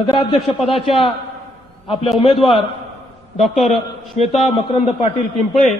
नगराध्यक्षपदाच्या आपल्या उमेदवार डॉक्टर श्वेता मकरंद पाटील पिंपळे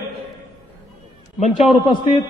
मंचावर उपस्थित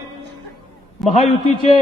महायुतीचे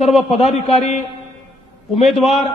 सर्व पदाधिकारी उमेदवार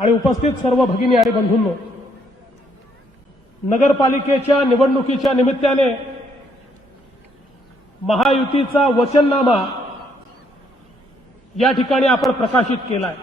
आणि उपस्थित सर्व भगिनी आणि बंधूंनो नगरपालिकेच्या निवडणुकीच्या निमित्ताने महायुतीचा वचननामा या ठिकाणी आपण प्रकाशित केलाय.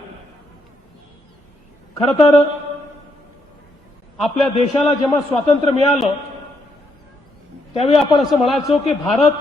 खर तर आपल्या देशाला जेव्हा स्वातंत्र्य मिळालं त्यावेळी आपण असं म्हणायचो की भारत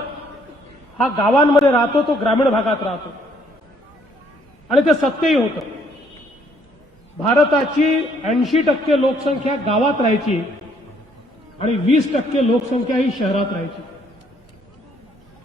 हा गावांमध्ये राहतो तो ग्रामीण भागात राहतो. आणि ते सत्यही होतं. भारताची ऐंशी टक्के लोकसंख्या गावात राहायची आणि वीस टक्के लोकसंख्या ही शहरात राहायची.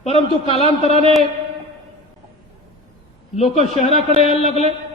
परंतु कालांतराने लोक शहराकडे यायला लागले.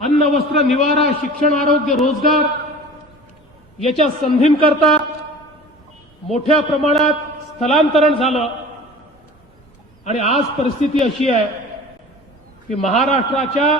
अन्न वस्त्र निवारा शिक्षण आरोग्य रोजगार याच्या संधींकरता मोठ्या प्रमाणात स्थलांतरण झालं. आणि आज परिस्थिती अशी आहे की महाराष्ट्राच्या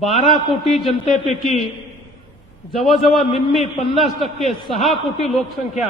बारा कोटी जनतेपैकी जवळजवळ निम्मी पन्नास टक्के सहा कोटी लोकसंख्या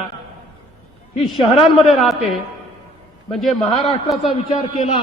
ही शहरांमध्ये राहते. म्हणजे महाराष्ट्राचा विचार केला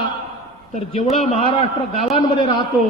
तर जेवढा महाराष्ट्र गावांमध्ये राहतो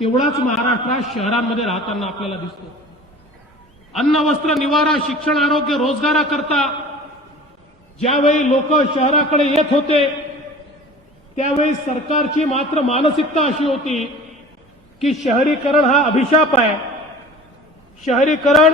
तेवढाच महाराष्ट्रात शहरांमध्ये राहताना आपल्याला दिसतो. अन्न वस्त्र निवारा शिक्षण आरोग्य रोजगाराकरता ज्यावेळी लोक शहराकडे येत होते त्यावेळी सरकारची मात्र मानसिकता अशी होती की शहरीकरण हा अभिशाप आहे. शहरीकरण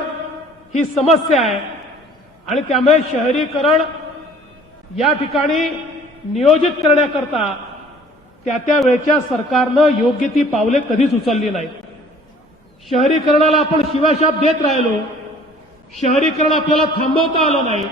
ही समस्या आहे आणि त्यामुळे शहरीकरण या ठिकाणी नियोजित करण्याकरता त्या त्या वेळच्या सरकारनं योग्य ती पावले कधीच उचलली नाहीत. शहरीकरणाला आपण शिवाशाप देत राहिलो. शहरीकरण आपल्याला थांबवता आलं नाही.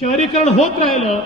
शहरीकरण होत राहिलं.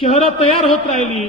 शहरं तयार होत राहिली.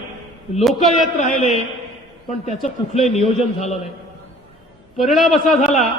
लोक येत राहिले. पण त्याचं कुठलंही नियोजन झालं नाही. परिणाम असा झाला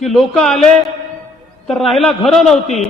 की लोक आले तर राहायला घरं नव्हती.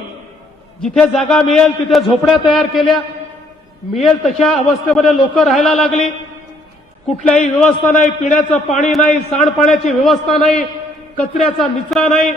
जिथे जागा मिळेल तिथे झोपड्या तयार केल्या. मिळेल तशा अवस्थेमध्ये लोक राहायला लागली. कुठल्याही व्यवस्था नाही पिण्याचं पाणी नाही सांडपाण्याची व्यवस्था नाही कचऱ्याचा निचरा नाही.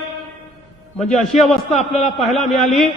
म्हणजे अशी अवस्था आपल्याला पाहायला मिळाली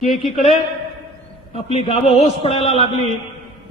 की एकीकडे आपली गावं ओस पडायला लागली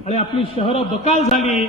आणि आपली शहरं बकाल झाली.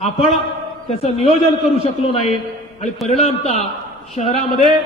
आपण त्याचं नियोजन करू शकलो नाही आणि परिणामतः शहरामध्ये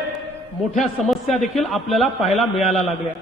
मोठ्या समस्या देखील आपल्याला पाहायला मिळायला लागल्या.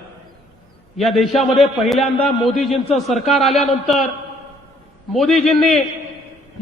या देशामध्ये पहिल्यांदा मोदीजींचं सरकार आल्यानंतर मोदीजींनी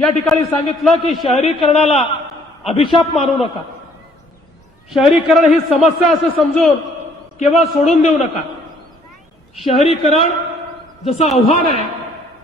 या ठिकाणी सांगितलं की शहरीकरणाला अभिशाप मानू नका. शहरीकरण ही समस्या असं समजून केवळ सोडून देऊ नका. शहरीकरण जसं आव्हान आहे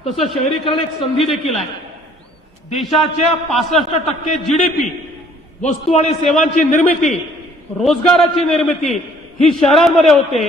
तसं शहरीकरण एक संधी देखील आहे. देशाच्या पासष्ट टक्के जीडीपी वस्तू आणि सेवांची निर्मिती रोजगाराची निर्मिती ही शहरांमध्ये होते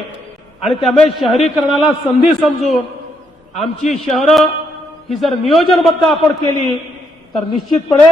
आणि त्यामुळे शहरीकरणाला संधी समजून आमची शहरं ही जर नियोजनबद्ध आपण केली तर निश्चितपणे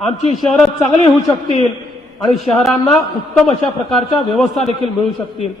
आमची शहरं चांगली होऊ शकतील आणि शहरांना उत्तम अशा प्रकारच्या व्यवस्था देखील मिळू शकतील.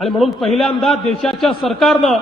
आणि म्हणून पहिल्यांदा देशाच्या सरकारनं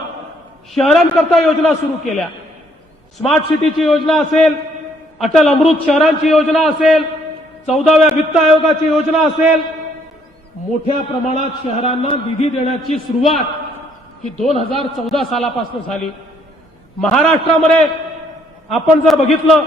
शहरांकरता योजना सुरू केल्या. स्मार्ट सिटीची योजना असेल अटल अमृत शहरांची योजना असेल चौदाव्या वित्त आयोगाची योजना असेल मोठ्या प्रमाणात शहरांना निधी देण्याची सुरुवात ही दोन हजार चौदा सालापासून झाली. महाराष्ट्रामध्ये आपण जर बघितलं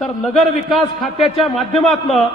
तर नगर विकास खात्याच्या माध्यमातनं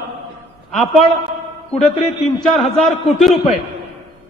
आपण कुठेतरी तीन चार हजार कोटी रुपये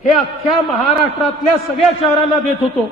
हे अख्ख्या महाराष्ट्रातल्या सगळ्या शहरांना देत होतो.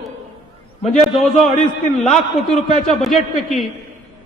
म्हणजे जवळजवळ अडीच तीन लाख कोटी रुपयाच्या बजेटपैकी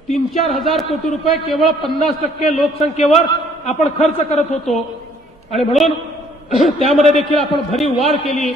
तीन चार हजार कोटी रुपये केवळ पन्नास टक्के लोकसंख्येवर आपण खर्च करत होतो. आणि म्हणून त्यामध्ये देखील आपण भरीव वाढ केली.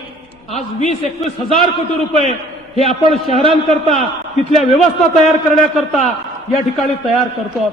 आज वीस एकवीस हजार कोटी रुपये हे आपण शहरांकरता तिथल्या व्यवस्था तयार करण्याकरता या ठिकाणी तयार करतो.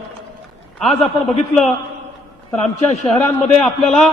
आज आपण बघितलं तर आमच्या शहरांमध्ये आपल्याला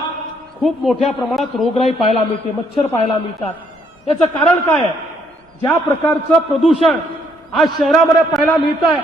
खूप मोठ्या प्रमाणात रोगराई पाहायला मिळते मच्छर पाहायला मिळतात. याचं कारण काय आहे? ज्या प्रकारचं प्रदूषण आज शहरामध्ये पाहायला मिळत आहे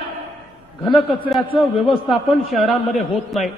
घनकचऱ्याचं व्यवस्थापन शहरांमध्ये होत नाही.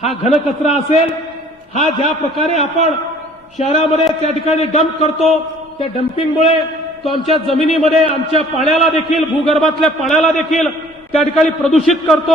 हा घनकचरा असेल हा ज्या प्रकारे आपण शहरामध्ये त्या ठिकाणी डंप करतो त्या डम्पिंगमुळे तो आमच्या जमिनीमध्ये आमच्या पाण्याला देखील भूगर्भातल्या पाण्याला देखील त्या ठिकाणी प्रदूषित करतो.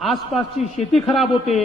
आसपासची शेती खराब होते.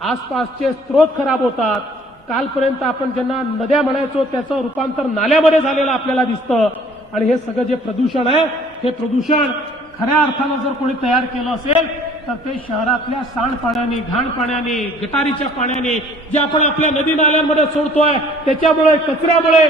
आसपासचे स्रोत खराब होतात. कालपर्यंत आपण ज्यांना नद्या म्हणायचो त्याचं रूपांतर नाल्यामध्ये झालेलं आपल्याला दिसतं. आणि हे सगळं जे प्रदूषण आहे हे प्रदूषण खऱ्या अर्थानं जर कोणी तयार केलं असेल तर ते शहरातल्या सांडपाण्याने घाण पाण्याने गटारीच्या पाण्याने जे आपण आपल्या नदी नाल्यांमध्ये सोडतोय त्याच्यामुळे कचऱ्यामुळे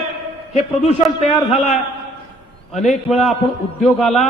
हे प्रदूषण तयार झालंय. अनेक वेळा आपण उद्योगाला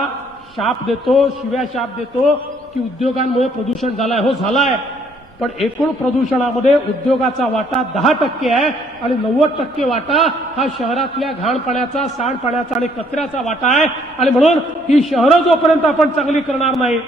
शाप देतो शिव्या शाप देतो की उद्योगांमुळे प्रदूषण झालंय. हो झालाय. पण एकूण प्रदूषणामध्ये उद्योगाचा वाटा दहा टक्के आहे आणि नव्वद टक्के वाटा हा शहरातल्या घाण पाण्याचा सांडपाण्याचा आणि कचऱ्याचा वाटा आहे. आणि म्हणून ही शहरं जोपर्यंत आपण चांगली करणार नाही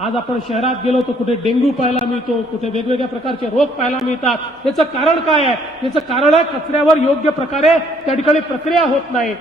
आज आपण शहरात गेलो तर कुठे डेंग्यू पाहायला मिळतो कुठे वेगवेगळ्या प्रकारचे रोग पाहायला मिळतात. याचं कारण काय आहे? याचं कारण आहे कचऱ्यावर योग्य प्रकारे त्या ठिकाणी प्रक्रिया होत नाही.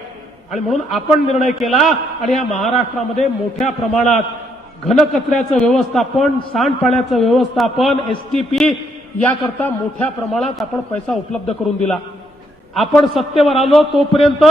आणि म्हणून आपण निर्णय केला आणि या महाराष्ट्रामध्ये मोठ्या प्रमाणात घनकचऱ्याचं व्यवस्थापन सांडपाण्याचं व्यवस्थापन एसटीपी याकरता मोठ्या प्रमाणात आपण पैसा उपलब्ध करून दिला. आपण सत्तेवर आलो तोपर्यंत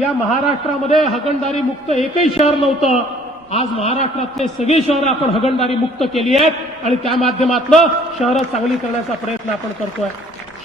या महाराष्ट्रामध्ये हगणदारी मुक्त एकही शहर नव्हतं. आज महाराष्ट्रातले सगळी शहरं आपण हगणदारी मुक्त केली आहेत आणि त्या माध्यमातलं शहरं चांगली करण्याचा प्रयत्न आपण करतोय.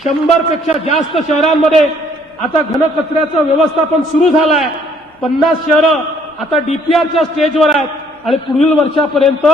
शंभरपेक्षा जास्त शहरांमध्ये आता घनकचऱ्याचं व्यवस्थापन सुरू झालंय. पन्नास शहरं आता डीपीआरच्या स्टेजवर आहेत. आणि पुढील वर्षापर्यंत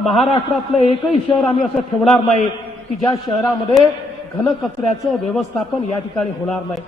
महाराष्ट्रातलं एकही शहर आम्ही असं ठेवणार नाही की ज्या शहरामध्ये घनकचऱ्याचं व्यवस्थापन या ठिकाणी होणार नाही.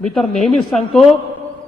मी तर नेहमीच सांगतो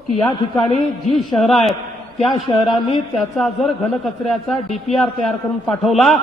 की या ठिकाणी जी शहरं आहेत त्या शहरांनी त्याचा जर घनकचऱ्याचा डीपीआर तयार करून पाठवला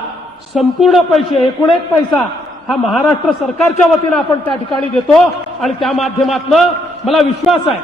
संपूर्ण पैसे एकूण एक पैसा हा महाराष्ट्र सरकारच्या वतीनं आपण त्या ठिकाणी देतो आणि त्या माध्यमातनं मला विश्वास आहे.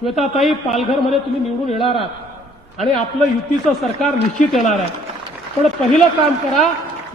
श्वेताताई पालघरमध्ये तुम्ही निवडून येणार आहात. आणि आपलं युतीचं सरकार निश्चित येणार आहे. पण पहिलं काम करा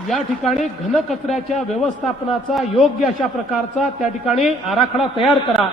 या ठिकाणी घनकचऱ्याच्या व्यवस्थापनाचा योग्य अशा प्रकारचा त्या ठिकाणी आराखडा तयार करा.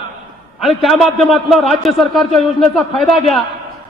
आणि त्या माध्यमातून राज्य सरकारच्या योजनेचा फायदा घ्या.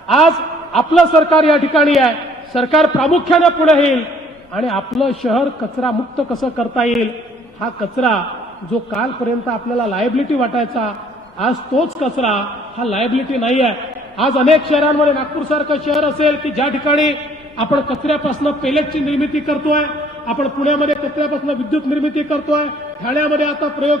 आज आपलं सरकार या ठिकाणी आहे. सरकार प्रामुख्याने पुढे येईल. आणि आपलं शहर कचरा मुक्त कसं करता येईल? हा कचरा जो कालपर्यंत आपल्याला लायबिलिटी वाटायचा आज तोच कचरा हा लायबिलिटी नाही आहे आज अनेक शहरांमध्ये नागपूर सारखं शहर असेल की ज्या ठिकाणी आपण कचऱ्यापासून पेलेटची निर्मिती करतोय आपण पुण्यामध्ये कचऱ्यापासून विद्युत निर्मिती करतोय ठाण्यामध्ये आता प्रयोग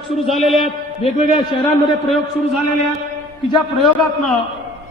सुरू झालेले आहेत वेगवेगळ्या शहरांमध्ये प्रयोग सुरू झालेले आहेत की ज्या प्रयोगातनं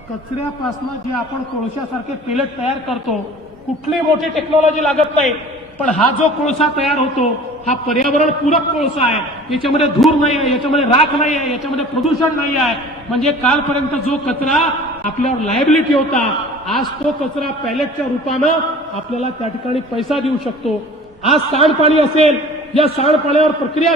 कचऱ्यापासून जे आपण कोळशासारखे पेलेट तयार करतो कुठली मोठी टेक्नॉलॉजी लागत नाही पण हा जो कोळसा तयार होतो हा पर्यावरण पूरक कोळसा आहे. याच्यामध्ये धूर नाही आहे याच्यामध्ये राख नाही आहे याच्यामध्ये प्रदूषण नाही आहे. म्हणजे कालपर्यंत जो कचरा आपल्यावर लायबिलिटी होता आज तो कचरा पॅलेटच्या रूपानं आपल्याला त्या ठिकाणी पैसा देऊ शकतो. आज सांडपाणी असेल या सांडपाण्यावर प्रक्रिया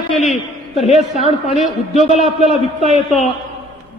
केली तर हे सांडपाणी उद्योगाला आपल्याला विकता येतं.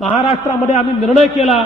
महाराष्ट्रामध्ये आम्ही निर्णय केला.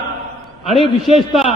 आणि विशेषतः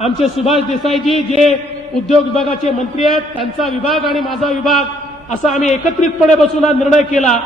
आमचे सुभाष देसाईजी जे उद्योग विभागाचे मंत्री आहेत त्यांचा विभाग आणि माझा विभाग असा आम्ही एकत्रितपणे बसून हा निर्णय केला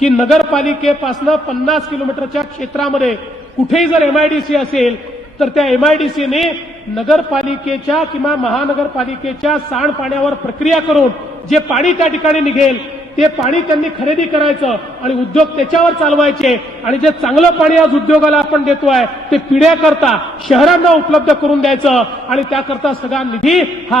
की नगरपालिकेपासनं पन्नास किलोमीटरच्या क्षेत्रामध्ये कुठेही जर एमआयडीसी असेल तर त्या एमआयडीसीने नगरपालिकेच्या किंवा महानगरपालिकेच्या सांडपाण्यावर प्रक्रिया करून जे पाणी त्या ठिकाणी निघेल ते पाणी त्यांनी खरेदी करायचं आणि उद्योग त्याच्यावर चालवायचे आणि जे चांगलं पाणी आज उद्योगाला आपण देतोय ते पिढ्याकरता शहरांना उपलब्ध करून द्यायचं आणि त्याकरता सगळा निधी हा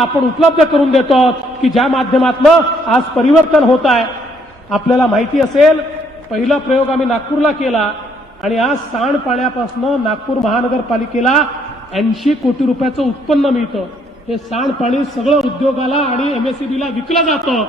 आपण उपलब्ध करून देतो. की ज्या माध्यमातलं आज परिवर्तन होत आहे आपल्याला माहिती असेल पहिला प्रयोग आम्ही नागपूरला केला आणि आज सांडपाण्यापासून नागपूर महानगरपालिकेला ऐंशी कोटी रुपयाचं उत्पन्न मिळतं. हे सांडपाणी सगळं उद्योगाला आणि एमएससीबीला विकलं जातं.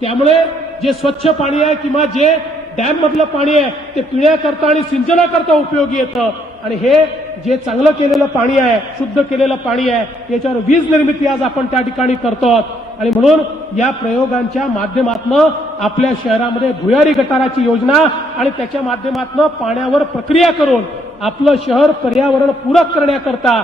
त्यामुळे जे स्वच्छ पाणी आहे किंवा जे डॅम मधलं पाणी आहे ते पिण्याकरता आणि सिंचनाकरता उपयोगी येतं. आणि हे जे चांगलं केलेलं पाणी आहे शुद्ध केलेलं पाणी आहे याच्यावर वीज निर्मिती आज आपण त्या ठिकाणी करतो आणि म्हणून या प्रयोगांच्या माध्यमातनं आपल्या शहरामध्ये भुयारी गटाराची योजना आणि त्याच्या माध्यमातनं पाण्यावर प्रक्रिया करून आपलं शहर पर्यावरण पूरक करण्याकरता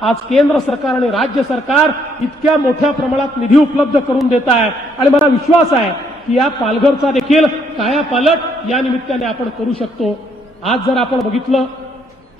आज केंद्र सरकार आणि राज्य सरकार इतक्या मोठ्या प्रमाणात निधी उपलब्ध करून देत आहे. आणि मला विश्वास आहे की या पालघरचा देखील कायापालट या निमित्ताने आपण करू शकतो. आज जर आपण बघितलं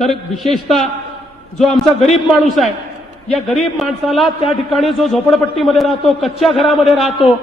तर विशेषतः जो आमचा गरीब माणूस आहे या गरीब माणसाला त्या ठिकाणी जो झोपडपट्टीमध्ये राहतो कच्च्या घरामध्ये राहतो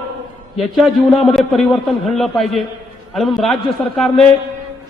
याच्या जीवनामध्ये परिवर्तन घडलं पाहिजे. आणि म्हणून राज्य सरकारने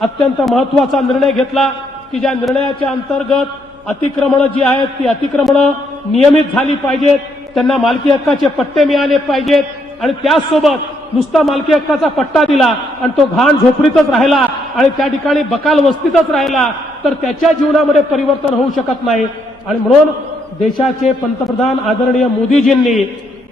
अत्यंत महत्त्वाचा निर्णय घेतला की ज्या निर्णयाच्या अंतर्गत अतिक्रमणं जी आहेत ती अतिक्रमणं नियमित झाली पाहिजेत. त्यांना मालकी हक्काचे पट्टे मिळाले पाहिजेत. आणि त्याचसोबत नुसता मालकी हक्काचा पट्टा दिला आणि तो घाण झोपडीतच राहिला आणि त्या ठिकाणी बकाल वस्तीतच राहिला. तर त्याच्या जीवनामध्ये परिवर्तन होऊ शकत नाही. आणि म्हणून देशाचे पंतप्रधान आदरणीय मोदीजींनी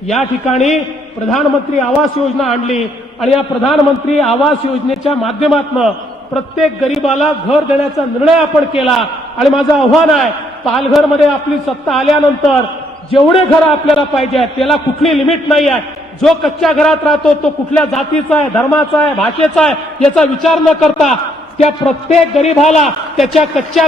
या ठिकाणी प्रधानमंत्री आवास योजना आणली. आणि या प्रधानमंत्री आवास योजनेच्या माध्यमातून प्रत्येक गरीबाला घर देण्याचा निर्णय आपण केला. आणि माझं आव्हान आहे पालघरमध्ये आपली सत्ता आल्यानंतर जेवढे घरं आपल्याला पाहिजे आहेत त्याला कुठली लिमिट नाही आहे. जो कच्च्या घरात राहतो तो कुठल्या जातीचा आहे धर्माचा आहे भाषेचा आहे याचा विचार न करता त्या प्रत्येक गरीबाला त्याच्या कच्च्या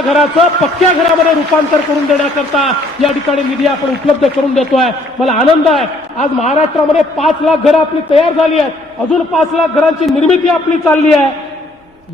घराचं पक्क्या घरामध्ये रूपांतर करून देण्याकरता या ठिकाणी निधी आपण उपलब्ध करून देतोय. मला आनंद आहे. आज महाराष्ट्रामध्ये पाच लाख घरं आपली तयार झाली आहेत. अजून पाच लाख घरांची निर्मिती आपली चालली आहे.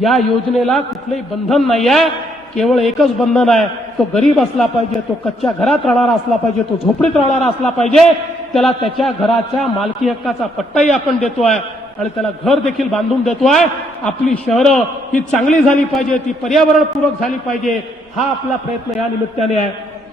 या योजनेला कुठलंही बंधन नाही आहे केवळ एकच बंधन आहे. तो गरीब असला पाहिजे तो कच्च्या घरात राहणारा असला पाहिजे तो झोपडीत राहणारा असला पाहिजे त्याला त्याच्या घराच्या मालकी हक्काचा पट्टाही आपण देतोय. आणि त्याला घर देखील बांधून देतोय आपली शहरं ही चांगली झाली पाहिजे ती पर्यावरणपूरक झाली पाहिजे हा आपला प्रयत्न या निमित्ताने आहे.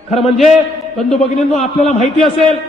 खरं म्हणजे बंधू भगिनींनो आपल्याला माहिती असेल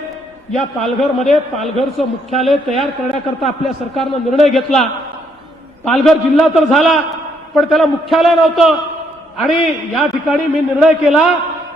या पालघरमध्ये पालघरचं मुख्यालय तयार करण्याकरता आपल्या सरकारनं निर्णय घेतला. पालघर जिल्हा तर झाला पण त्याला मुख्यालय नव्हतं. आणि या ठिकाणी मी निर्णय केला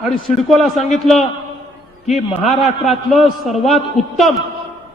आणि सिडकोला सांगितलं की महाराष्ट्रातलं सर्वात उत्तम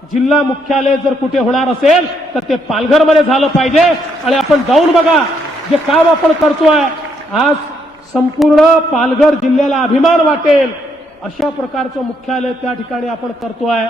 जिल्हा मुख्यालय जर कुठे होणार असेल तर ते पालघरमध्ये झालं पाहिजे. आणि आपण जाऊन बघा जे काम आपण करतोय. आज संपूर्ण पालघर जिल्ह्याला अभिमान वाटेल. अशा प्रकारचं मुख्यालय त्या ठिकाणी आपण करतोय.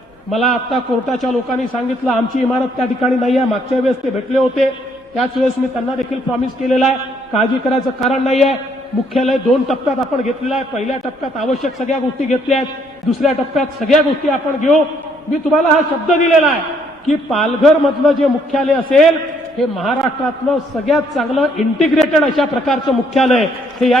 मला आता कोर्टाच्या लोकांनी सांगितलं आमची इमारत त्या ठिकाणी नाही आहे. मागच्या वेळेस ते भेटले होते. त्याच वेळेस मी त्यांना देखील प्रॉमिस केलेला आहे. काळजी करायचं कारण नाही आहे. मुख्यालय दोन टप्प्यात आपण घेतलेलं आहे. पहिल्या टप्प्यात आवश्यक सगळ्या गोष्टी घेतल्या आहेत. दुसऱ्या टप्प्यात सगळ्या गोष्टी आपण घेऊ. मी तुम्हाला हा शब्द दिलेला आहे की पालघर मधलं जे मुख्यालय असेल हे महाराष्ट्रातलं सगळ्यात चांगलं इंटिग्रेटेड अशा प्रकारचं मुख्यालय हे या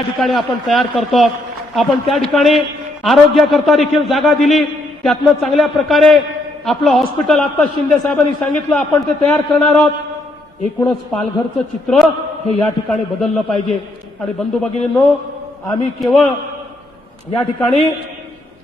ठिकाणी आपण तयार करतो आपण त्या ठिकाणी आरोग्याकरता देखील जागा दिली. त्यातनं चांगल्या प्रकारे आपलं हॉस्पिटल आता शिंदे साहेबांनी सांगितलं आपण ते तयार करणार आहोत. एकूणच पालघरचं चित्र हे या ठिकाणी बदललं पाहिजे. आणि बंधू भगिनींनो आम्ही केवळ या ठिकाणी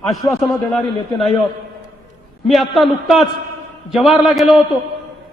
आश्वासनं देणारी नेते नाही आहोत. मी आता नुकताच जवारला गेलो होतो.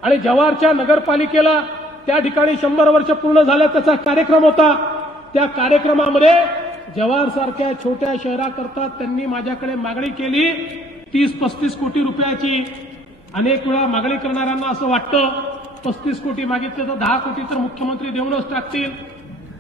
आणि जवारच्या नगरपालिकेला त्या ठिकाणी शंभर वर्ष पूर्ण झालं त्याचा कार्यक्रम होता त्या कार्यक्रमामध्ये जवार सारख्या छोट्या शहराकरता त्यांनी माझ्याकडे मागणी केली. तीस पस्तीस कोटी रुपयाची अनेक वेळा मागणी करणाऱ्यांना असं वाटतं पस्तीस कोटी मागितले तर दहा कोटी तर मुख्यमंत्री देऊनच टाकतील.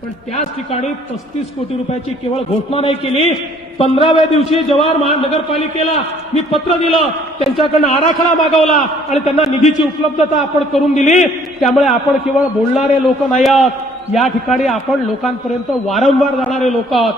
पण त्याच ठिकाणी पस्तीस कोटी रुपयाची केवळ घोषणा नाही केली पंधराव्या दिवशी जवाहर महानगरपालिकेला मी पत्र दिलं त्यांच्याकडनं आराखडा मागवला आणि त्यांना निधीची उपलब्धता आपण करून दिली. त्यामुळे आपण केवळ बोलणारे लोक नाही आहोत या ठिकाणी आपण लोकांपर्यंत वारंवार जाणारे लोक आहोत.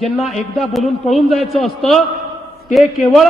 ज्यांना एकदा बोलून पळून जायचं असतं ते केवळ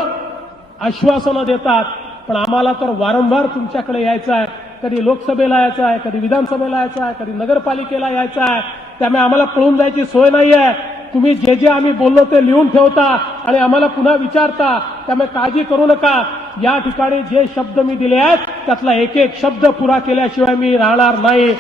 आश्वासनं देतात. पण आम्हाला तर वारंवार तुमच्याकडे यायचं आहे. कधी लोकसभेला यायचं आहे कधी विधानसभेला यायचं आहे कधी नगरपालिकेला यायचं आहे. त्यामुळे आम्हाला पळून जायची सोय नाही आहे तुम्ही जे जे आम्ही बोललो ते लिहून ठेवता आणि आम्हाला पुन्हा विचारता त्यामुळे काळजी करू नका. या ठिकाणी जे शब्द मी दिले आहेत त्यातला एक एक शब्द पुरा केल्याशिवाय मी राहणार नाही.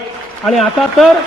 आणि आता तर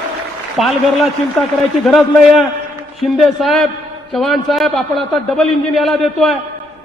पालघरला चिंता करायची गरज नाही आहे शिंदे साहेब चव्हाण साहेब आपण आता डबल इंजिन याला देतोय.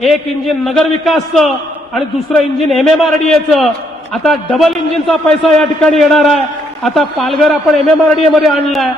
एक इंजिन नगर विकासचं आणि दुसरं engine M M R D एचं आता डबल इंजिनचा पैसा या ठिकाणी येणार आहे. आता पालघर आपण एम एम आर डी मध्ये आणलाय.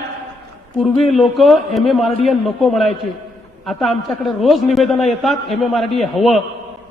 पूर्वी लोक M M R D N नको म्हणायचे. आता आमच्याकडे रोज निवेदनं येतात M M R D A हवं.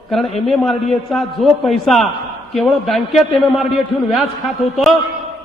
कारण एम एम आर डी एचा जो पैसा केवळ बँकेत M M R D A ठेवून व्याज खात होतं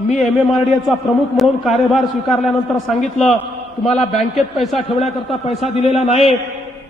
मी एम एम आर डी एचा प्रमुख म्हणून कार्यभार स्वीकारल्यानंतर सांगितलं तुम्हाला बँकेत पैसा ठेवण्याकरता पैसा दिलेला नाही.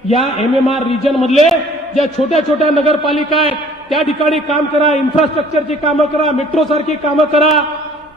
या एम एम आर रिजन मधले ज्या छोट्या छोट्या नगरपालिका आहेत त्या ठिकाणी काम करा इन्फ्रास्ट्रक्चरची कामं करा मेट्रो सारखी कामं करा.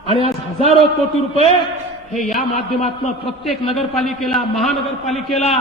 आणि आज हजारो कोटी रुपये हे या माध्यमातून प्रत्येक नगरपालिकेला महानगरपालिकेला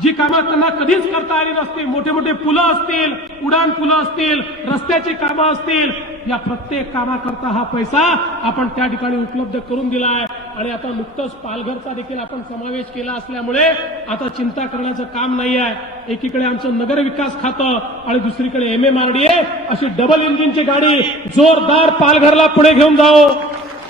जी कामं त्यांना कधीच करता आली नसतील मोठे मोठे पुलं असतील उडान पुलं असतील रस्त्याची कामं असतील या प्रत्येक कामाकरता हा पैसा आपण त्या ठिकाणी उपलब्ध करून दिला आहे आणि आता नुकतंच पालघरचा देखील आपण समावेश केला असल्यामुळे आता चिंता करण्याचं काम नाही आहे एकीकडे आमचं नगर विकास खातं आणि दुसरीकडे M M R D A अशी डबल इंजिनची गाडी जोरदार पालघरला पुढे घेऊन जाओ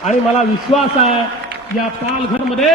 आणि मला विश्वास आहे या पालघरमध्ये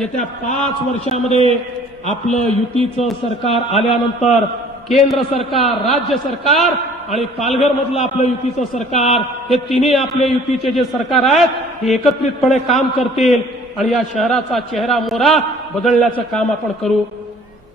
येत्या पाच वर्षामध्ये आपलं युतीचं सरकार आल्यानंतर केंद्र सरकार राज्य सरकार आणि पालघरमधलं आपलं युतीचं सरकार हे तिन्ही आपले युतीचे जे सरकार आहेत हे एकत्रितपणे काम करतील आणि या शहराचा चेहरा मोहरा बदलण्याचं काम आपण करू.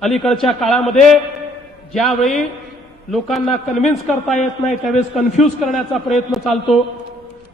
अलीकडच्या काळामध्ये ज्यावेळी लोकांना कन्व्हिन्स करता येत नाही त्यावेळेस कन्फ्यूज करण्याचा प्रयत्न चालतो.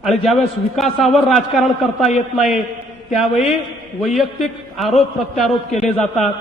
आणि ज्यावेळेस विकासावर राजकारण करता येत नाही त्यावेळी वैयक्तिक आरोप प्रत्यारोप केले जातात.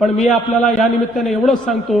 पण मी आपल्याला या निमित्ताने एवढंच सांगतो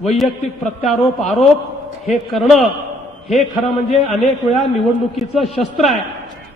वैयक्तिक प्रत्यारोप आरोप हे करणं हे खरं म्हणजे अनेक वेळा निवडणुकीचं शस्त्र आहे.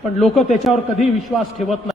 पण लोक त्याच्यावर कधी विश्वास ठेवत नाही.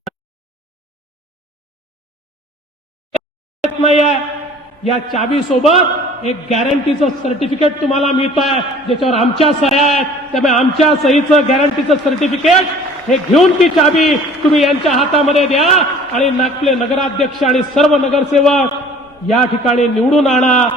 या चाबी सोबत एक गॅरंटीचं सर्टिफिकेट तुम्हाला मिळत आहे ज्याच्यावर आमच्या सह्या आहेत. त्यामुळे आमच्या सहीचं गॅरंटीचं सर्टिफिकेट हे घेऊन ती चाबी तुम्ही यांच्या हातामध्ये द्या आणि नागपूर नगराध्यक्ष आणि सर्व नगरसेवक या ठिकाणी निवडून आणा.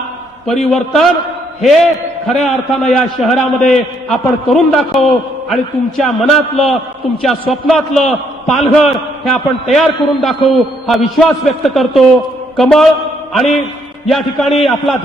परिवर्तन हे खऱ्या अर्थानं या शहरामध्ये आपण करून दाखवू आणि तुमच्या मनातलं तुमच्या स्वप्नातलं पालघर हे आपण तयार करून दाखवू हा विश्वास व्यक्त करतो. कमळ आणि या ठिकाणी आपला